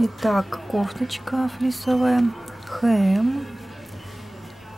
Итак, кофточка флисовая. Хэм.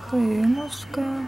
Хэмовская.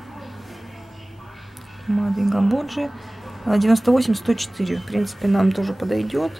Мады Гамбоджи. 98-104. В принципе, нам тоже подойдет.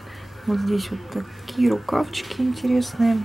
Вот здесь вот такие рукавчики интересные.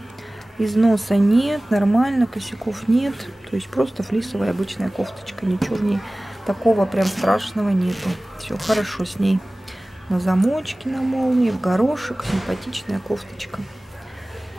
Износа нет, нормально, косяков нет. То есть просто флисовая обычная кофточка. Ничего в ней такого прям страшного нету. Все хорошо с ней. На замочке, на молнии, в горошек. Симпатичная кофточка.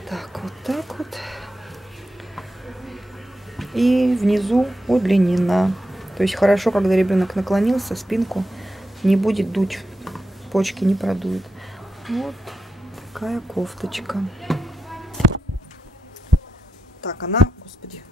Так, вот так вот. И внизу удлинена. То есть хорошо, когда ребенок наклонился, спинку не будет дуть. Почки не продует. Вот такая кофточка. Так, она, господи,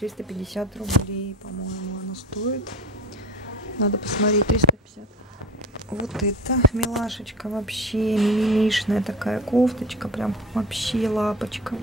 350 рублей, по-моему, она стоит. Надо посмотреть, 350. Вот это милашечка вообще, мимимишная такая кофточка, прям вообще лапочка.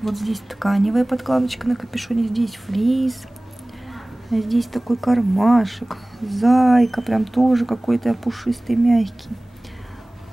Вот здесь тканевая подкладочка на капюшоне, здесь. А здесь такой кармашек, зайка, прям тоже какой-то пушистый, мягкий.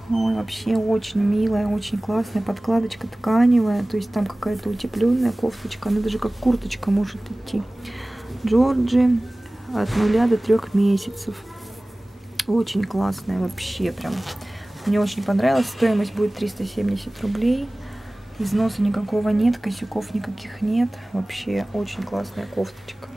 Ой, вообще очень милая, очень классная подкладочка тканевая. То есть там какая-то утепленная кофточка. Она даже как курточка может идти. Джорджи от нуля до трех месяцев. Очень классная вообще прям. Мне очень понравилась. Стоимость будет 370 рублей. Износа никакого нет, косяков никаких нет. Вообще очень классная кофточка.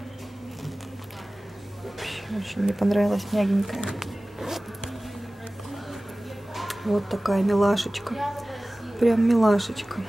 Вообще очень мне понравилась, мягенькая. Вот такая милашечка. Прям милашечка.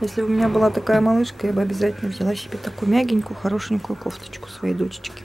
Если бы у меня была такая малышка, я бы обязательно взяла себе такую мягенькую, хорошенькую кофточку своей дочечки.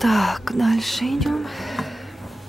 Так, дальше идем.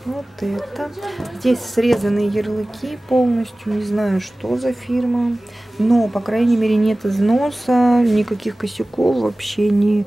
Вот это. Здесь срезанные ярлыки полностью. Не знаю, что за фирма. Но, по крайней мере, нет износа, никаких косяков вообще, ни,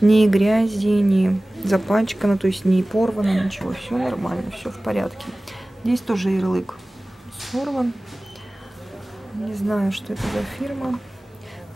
ни грязи, ни запачкано, то есть не порвано, ничего. Все нормально, все в порядке. Здесь тоже ярлык сорван. Не знаю, что это за фирма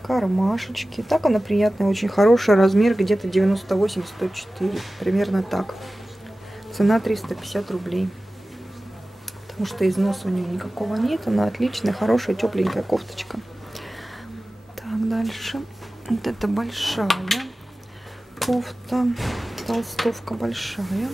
кармашечки. Так она приятная, очень хорошая. Размер где-то 98-104. Примерно так. Цена 350 рублей. Потому что износа у нее никакого нет. Она отличная, хорошая, тепленькая кофточка. Так, дальше. Вот это большая кофта. Толстовка большая.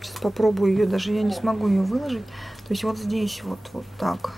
Сейчас попробую ее. Даже я не смогу ее выложить. То есть вот здесь вот, вот так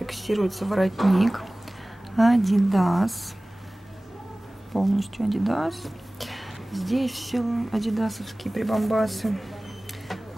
фиксируется воротник. Adidas. Полностью Adidas. Здесь все адидасовские прибамбасы.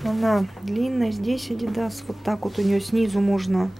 Она длинная, здесь Adidas. Вот так вот у нее снизу можно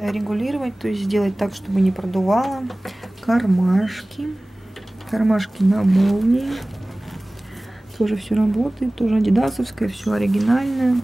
регулировать, то есть сделать так, чтобы не продувало. Кармашки. Кармашки на молнии. Тоже все работает, тоже адидасовская, все оригинальное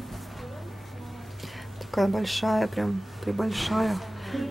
такая большая, прям прибольшая.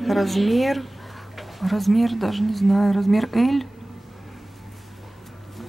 Размер, размер даже не знаю, размер L.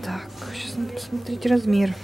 Так, сейчас надо посмотреть размер.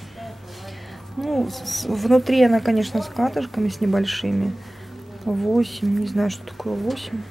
Ну, с, внутри она, конечно, с катышками, с небольшими. 8, не знаю, что такое 8.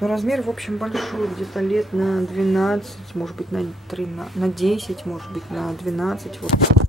Но размер, в общем, большой, где-то лет на 12, может быть, на 13, на 10, может быть, на 12. Вот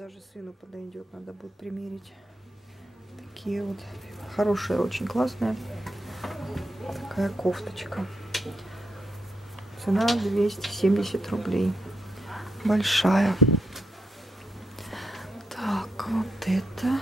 даже сыну подойдет, надо будет примерить. Такие вот хорошая, очень классная такая кофточка. Цена 270 рублей. Большая. Так, вот это.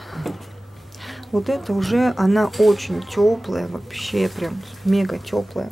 Вот это уже она очень теплая, вообще прям мега теплая.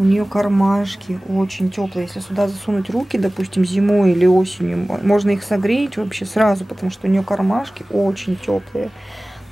У нее кармашки очень теплые. Если сюда засунуть руки, допустим, зимой или осенью, можно их согреть вообще сразу, потому что у нее кармашки очень теплые.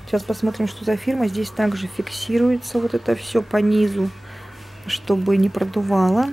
Сейчас посмотрим, что за фирма. Здесь также фиксируется вот это все по низу, чтобы не продувало.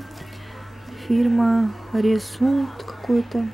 Фирма Result какой-то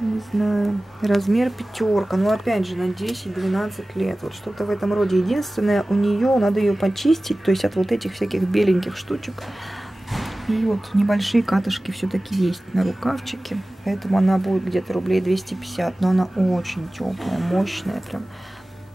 не знаю, размер пятерка. Ну, опять же, на 10-12 лет. Вот что-то в этом роде. Единственное, у нее надо ее почистить, то есть от вот этих всяких беленьких штучек. И вот небольшие катышки все-таки есть на рукавчике. Поэтому она будет где-то рублей 250. Но она очень теплая, мощная, прям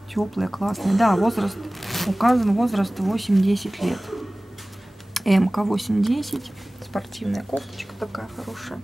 теплая, классная. Да, возраст, указан возраст 8-10 лет. МК 8-10. Спортивная кофточка такая хорошая.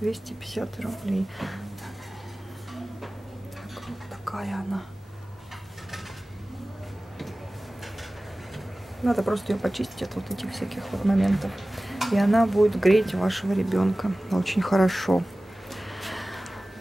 250 рублей. Так, вот такая она. Надо просто ее почистить от вот этих всяких вот моментов. И она будет греть вашего ребенка очень хорошо.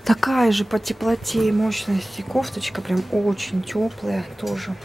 Такая же по теплоте и мощности кофточка, прям очень теплая тоже.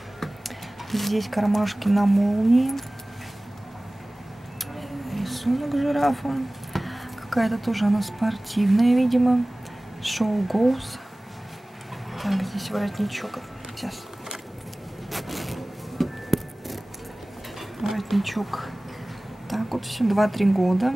Здесь кармашки на молнии. Рисунок жирафа. Какая-то тоже она спортивная, видимо. Show goes. Так, здесь воротничок. Сейчас. Воротничок. Так вот все, 2-3 года.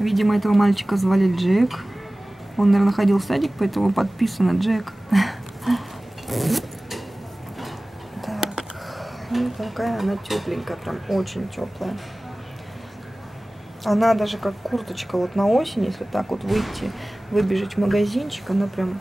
Видимо, этого мальчика звали Джек. Он, наверное, ходил в садик, поэтому подписано Джек. Так, ну такая она тепленькая, прям очень теплая. Она даже как курточка вот на осень, если так вот выйти, выбежать в магазинчик, она прям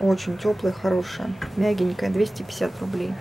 очень теплая, хорошая, мягенькая, 250 рублей.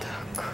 Так,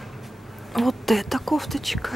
вот эта кофточка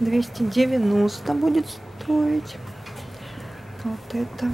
290 будет стоить. Вот это.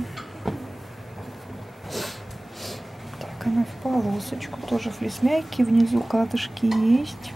Так, она в полосочку. Тоже флис мягкий. Внизу катышки есть.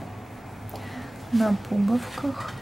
На пуговках.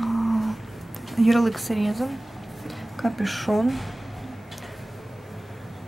А, ярлык срезан. Капюшон.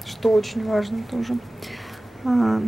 Что очень важно тоже. А,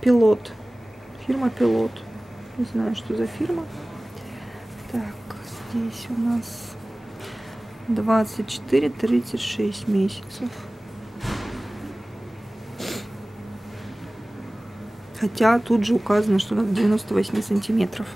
пилот. Фирма Пилот. Не знаю, что за фирма. Так, здесь у нас 24-36 месяцев. Хотя тут же указано, что на 98 сантиметров.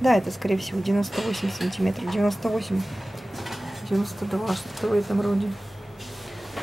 Да, это скорее всего 98 сантиметров. 98, 92, что-то в этом роде.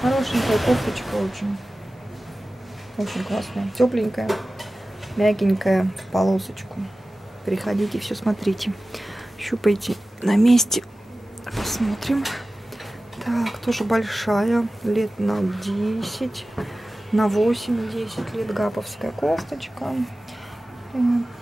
Хорошенькая кофточка очень. Очень классная. Тепленькая, мягенькая полосочку. Приходите, все смотрите. Щупайте на месте. Посмотрим. Так, тоже большая. Лет на 10, на 8-10 лет гаповская кофточка.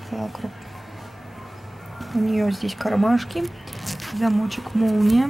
Так, у нее здесь кармашки. Замочек молния.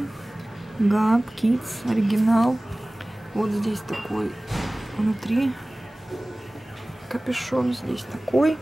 Гап, Kids, оригинал. Вот здесь такой внутри капюшон. Здесь такой.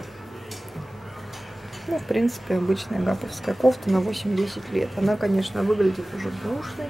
Ну, в принципе, обычная гаповская кофта на 8-10 лет. Она, конечно, выглядит уже бушной,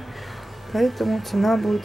поэтому цена будет...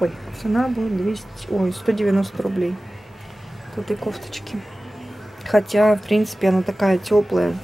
Ой, цена будет 200... Ой, 190 рублей. Тут и кофточки. Хотя, в принципе, она такая теплая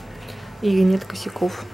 и нет косяков.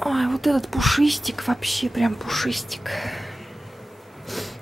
Ой, вот этот пушистик вообще прям пушистик.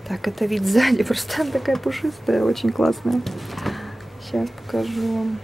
Так, это вид сзади, просто она такая пушистая, очень классная. Сейчас покажу вам.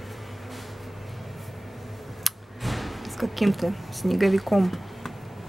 С каким-то снеговиком.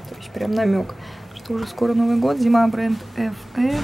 То есть прям намек, что уже скоро Новый год, зима бренд FF.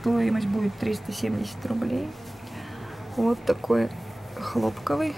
Стоимость будет 370 рублей. Вот такой хлопковый,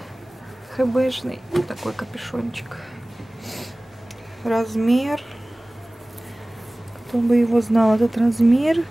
хбшный и такой капюшончик. Размер. Кто бы его знал, этот размер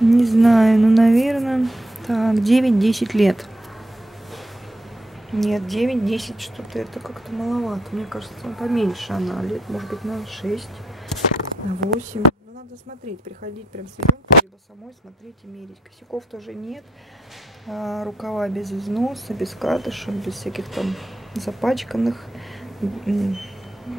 не знаю, ну, наверное, так, 9-10 лет. Нет, 9-10 что-то это как-то маловато. Мне кажется, поменьше она. Лет, может быть, на 6, на 8. Ну, надо смотреть, приходить прям с ребенком, либо самой смотреть и мерить. Косяков тоже нет. А, рукава без износа, без катышек, без всяких там запачканных.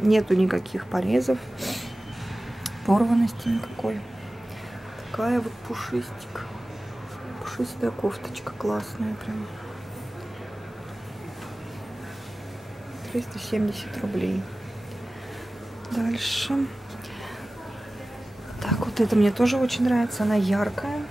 Нету никаких порезов, порванности никакой такая вот пушистик. Пушистая кофточка классная прям. 370 рублей. Дальше. Так, вот это мне тоже очень нравится. Она яркая.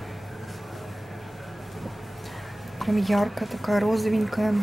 Прям яркая, такая розовенькая.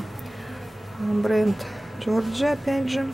Бренд Джорджи, опять же.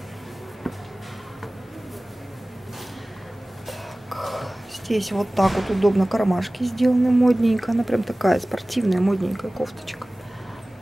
Здесь вот так вот удобно кармашки сделаны модненько. Она прям такая спортивная, модненькая кофточка.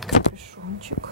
Капюшончик.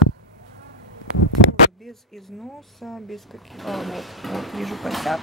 Без износа, без каких... А, вот, вот, вижу косяк.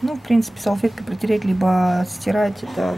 Ну, в принципе, салфеткой протереть, либо стирать это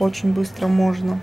очень быстро можно.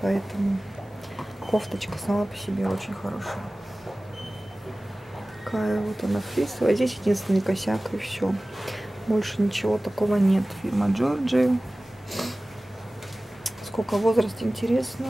Поэтому кофточка сама по себе очень хорошая. Такая вот она флисовая. Здесь единственный косяк и все. Больше ничего такого нет. Фирма Джорджи. Сколько возраст, интересно.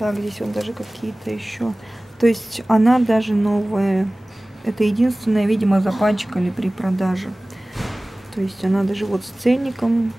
Так, здесь вот даже какие-то еще. То есть она даже новая. Это единственное, видимо, запачкали при продаже. То есть она даже вот с ценником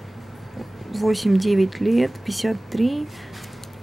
8-9 лет, 53.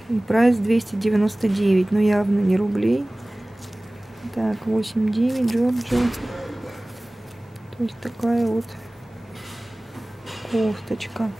И прайс 299, но явно не рублей. Так, 8-9, Джорджия. То есть такая вот кофточка.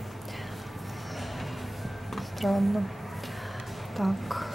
Странно. Так.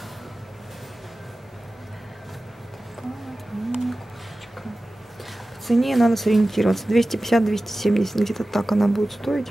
В цене надо сориентироваться. 250-270, где-то так она будет стоить.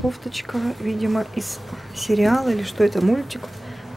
кофточка, видимо, из сериала или что это, мультик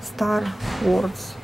Star Wars.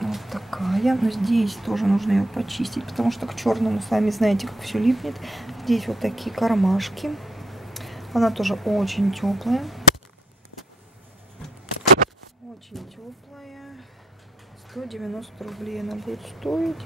Вот такая. Но здесь тоже нужно ее почистить, потому что к черному, сами знаете, как все липнет. Здесь вот такие кармашки. Она тоже очень теплая. Очень теплая. 190 рублей она будет стоить.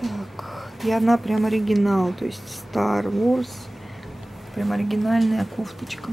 Так, и она прям оригинал, то есть Star Wars. Прям оригинальная кофточка.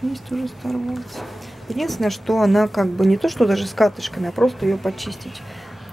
Есть уже Star Wars. Единственное, что она как бы не то, что даже с катышками, а просто ее почистить.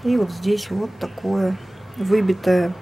И вот здесь вот такое выбитое,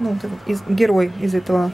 ну, вот из, герой из этого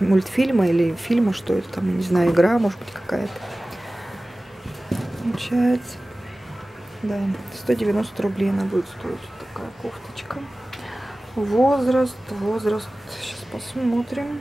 мультфильма или фильма, что это там, не знаю, игра, может быть, какая-то. Получается, да, 190 рублей она будет стоить. Такая кофточка. Возраст, возраст, сейчас посмотрим.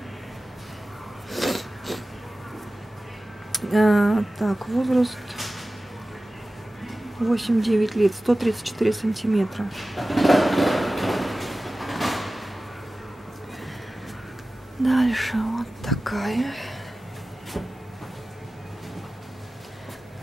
А, так, возраст 8-9 лет, 134 сантиметра. Дальше вот такая.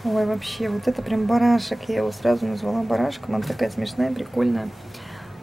Ой, вообще, вот это прям барашек. Я его сразу назвала барашком. Она такая смешная, прикольная.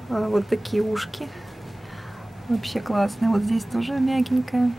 А, вот такие ушки. Вообще классная. Вот здесь тоже мягенькая.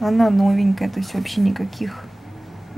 Она новенькая, то есть вообще никаких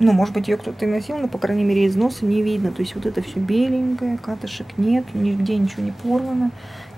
ну, может быть, ее кто-то и носил, но, по крайней мере, из носа не видно. То есть вот это все беленькое, катышек нет, нигде ничего не порвано,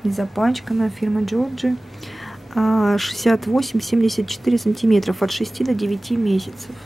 не запачкано. Фирма Джорджи. 68-74 сантиметров от 6 до 9 месяцев.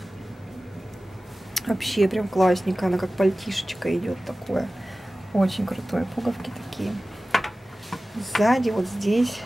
Вообще прям классненько, она как пальтишечка идет такое. Очень крутое, пуговки такие. Сзади вот здесь,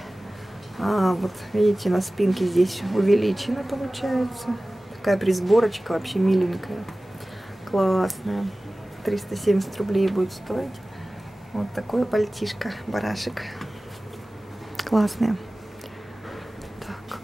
а, вот видите, на спинке здесь увеличено получается. Такая присборочка вообще миленькая. Классная. 370 рублей будет стоить. Вот такое пальтишко, барашек. Классная. Так.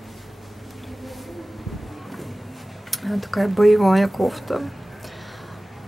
Вот такая боевая кофта.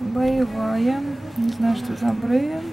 Боевая. Не знаю, что за бренд.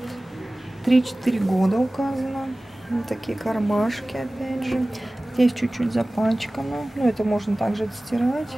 3-4 года указано. Вот такие кармашки, опять же. Здесь чуть-чуть запачкано. Ну, это можно также отстирать.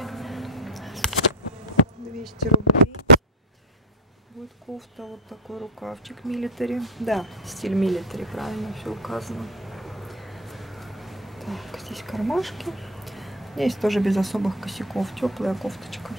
200 рублей. Будет кофта, вот такой рукавчик милитари. Да, стиль милитари, правильно все указано. Так, здесь кармашки. Здесь тоже без особых косяков. Теплая кофточка.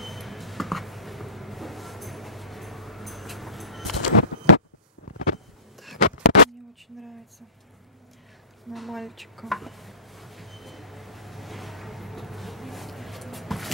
Так, мне очень нравится на мальчика.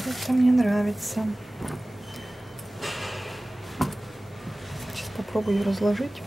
Это мне нравится. попробую разложить.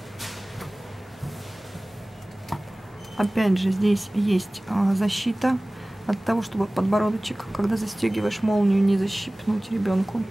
Опять же, здесь есть а, защита от того, чтобы подбородочек, когда застегиваешь молнию, не защипнуть ребенку.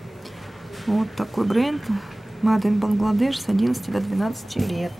Вот такой бренд. In Bangladesh с 11 до 12 лет.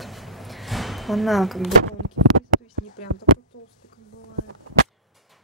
Она как бы тонкий то есть не прям такой толстый, как бывает.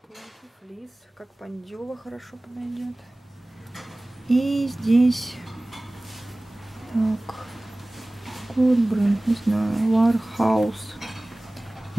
Тонкий флис, как пандюла хорошо подойдет. И здесь так, какой бренд, не знаю, Warhouse.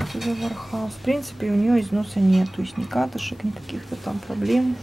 Что за Warhouse? В принципе, у нее износа нет, то есть ни катышек, ни каких-то там проблем.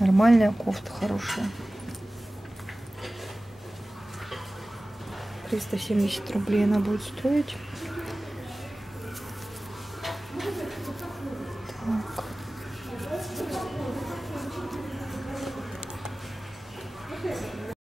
Нормальная кофта, хорошая. 370 рублей она будет стоить.